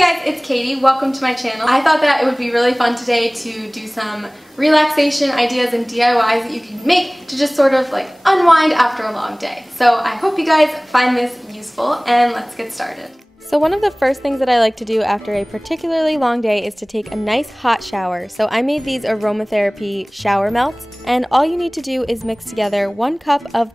guys, it's Katie. Welcome to my channel. I thought that it would be really fun today to do some relaxation ideas and DIYs that you can make to just sort of like unwind after a long day. So I hope you guys find this useful and let's get started. So one of the first things that I like to do after a particularly long day is to take a nice hot shower. So I made these aromatherapy shower melts and all you need to do is mix together one cup of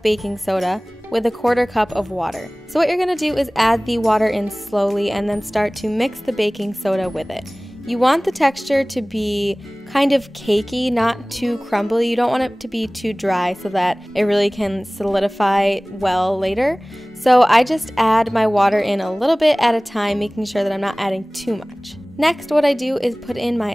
baking soda, with a quarter cup of water. So what you're going to do is add the water in slowly and then start to mix the baking soda with it. You want the texture to be kind of cakey, not too crumbly. You don't want it to be too dry so that it really can solidify well later. So I just add my water in a little bit at a time, making sure that I'm not adding too much. Next, what I do is put in my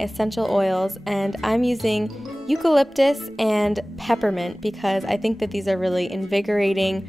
essential oils, and I'm using eucalyptus and peppermint because I think that these are really invigorating,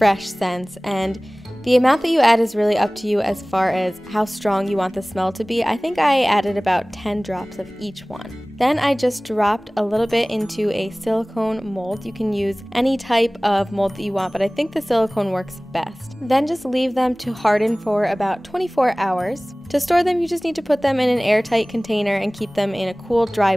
fresh scents and the amount that you add is really up to you as far as how strong you want the smell to be. I think I added about 10 drops of each one. Then I just dropped a little bit into a silicone mold. You can use any type of mold that you want, but I think the silicone works best. Then just leave them to harden for about 24 hours. To store them, you just need to put them in an airtight container and keep them in a cool, dry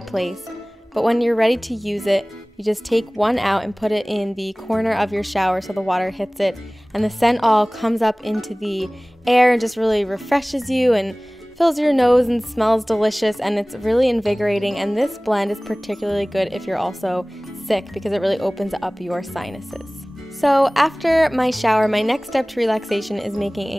place. But when you're ready to use it, you just take one out and put it in the corner of your shower so the water hits it, and the scent all comes up into the air and just really refreshes you and fills your nose and smells delicious. And it's really invigorating. And this blend is particularly good if you're also sick because it really opens up your sinuses. So after my shower, my next step to relaxation is making a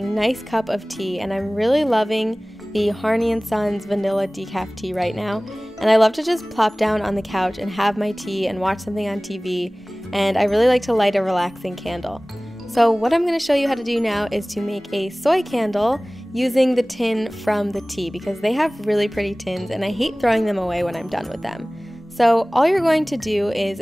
nice cup of tea. And I'm really loving the Harney & Sons vanilla decaf tea right now and I love to just plop down on the couch and have my tea and watch something on TV, and I really like to light a relaxing candle. So what I'm going to show you how to do now is to make a soy candle using the tin from the tea because they have really pretty tins and I hate throwing them away when I'm done with them. So all you're going to do is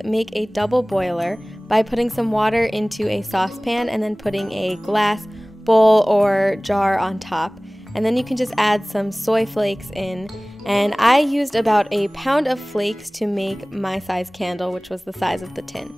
make a double boiler by putting some water into a saucepan and then putting a glass bowl or jar on top and then you can just add some soy flakes in. And I used about a pound of flakes to make my size candle, which was the size of the tin.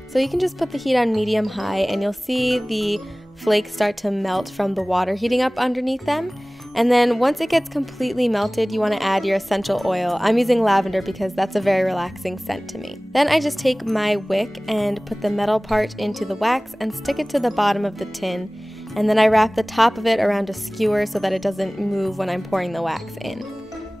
So you can just put the heat on medium high and you'll see the flakes start to melt from the water heating up underneath them. And then once it gets completely melted, you want to add your essential oil. I'm using lavender because that's a very relaxing scent to me. Then I just take my wick and put the metal part into the wax and stick it to the bottom of the tin and then I wrap the top of it around a skewer so that it doesn't move when I'm pouring the wax in.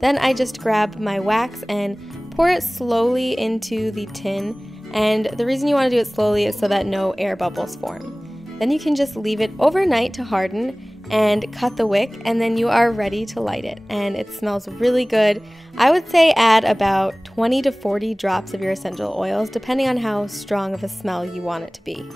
Then I just grab my wax and pour it slowly into the tin and the reason you want to do it slowly is so that no air bubbles form. Then you can just leave it overnight to harden and cut the wick and then you are ready to light it and it smells really good. I would say add about 20 to 40 drops of your essential oils depending on how strong of a smell you want it to be.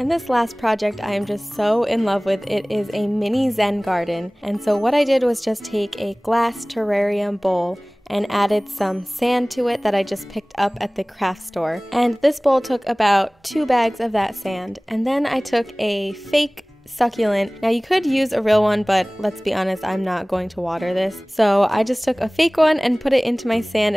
And this last project I am just so in love with. It is a mini zen garden. And so what I did was just take a glass terrarium bowl and added some sand to it that I just picked up at the craft store. And this bowl took about two bags of that sand. And then I took a fake succulent. Now you could use a real one, but let's be honest, I'm not going to water this. So I just took a fake one and put it into my sand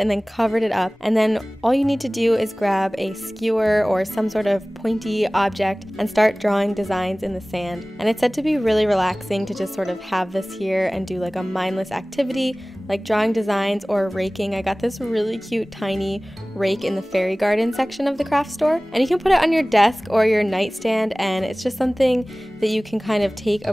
and then covered it up. And then all you need to do is grab a skewer or some sort of pointy object and start drawing designs in the sand. And it's said to be really relaxing to just sort of have this here and do like a mindless activity like drawing designs or raking. I got this really cute tiny rake in the fairy garden section of the craft store. And you can put it on your desk or your nightstand and it's just something that you can kind of take a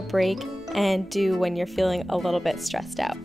break and do when you're feeling a little bit stressed out.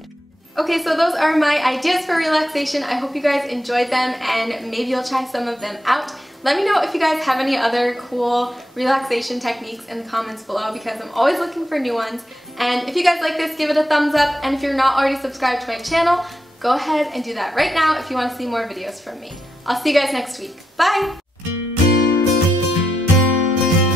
Okay, so those are my ideas for relaxation. I hope you guys enjoyed them and maybe you'll try some of them out. Let me know if you guys have any other cool relaxation techniques in the comments below because I'm always looking for new ones. And if you guys like this, give it a thumbs up. And if you're not already subscribed to my channel, go ahead and do that right now if you want to see more videos from me. I'll see you guys next week. Bye!